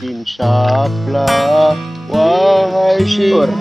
Tetaplah wahai syur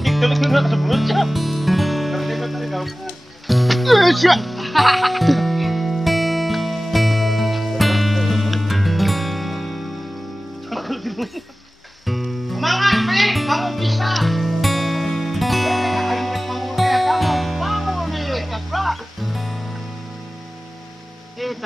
tinggal sebelumnya.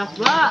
Masnya.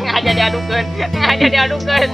Nggak jadi adukan. Nggak jadi adukan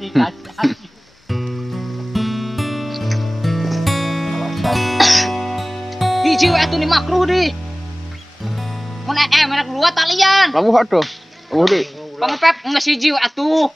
Dikasih. Hiji we atuh ni makruh di. Mun eh menak dua talian. Kamu hodo Kamu di Pangepep nggak siji we atuh.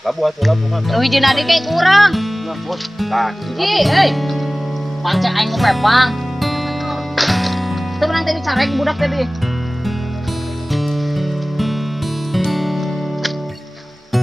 Labu atuh labu mah. Nu hiji nadi kayak kurang. Nah, Ji, hei. Panca aing ngepepang. Itu menang tadi cara budak tadi.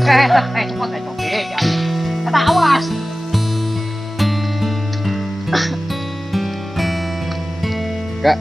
Eh, eh, eh, cepet, eh, ya. Kata awas. Kak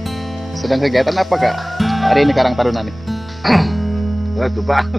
Sedang kegiatan apa kak? Hari ini Karang Taruna nih tuh, Pak.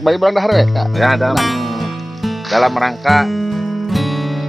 Kembali bulan dahar ya kak? Ya, dalam dalam rangka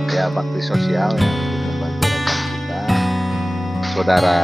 ya bakti sosial ya membantu kita saudara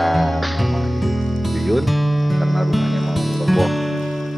Yuyun karena rumahnya mau roboh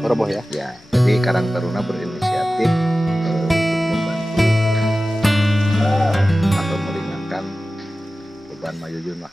Roboh ya? ya jadi Karang Taruna berinisiatif eh, untuk membantu eh, atau meringankan beban Mayuyun lah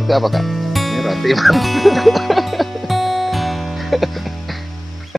Itu apa kak? ini roti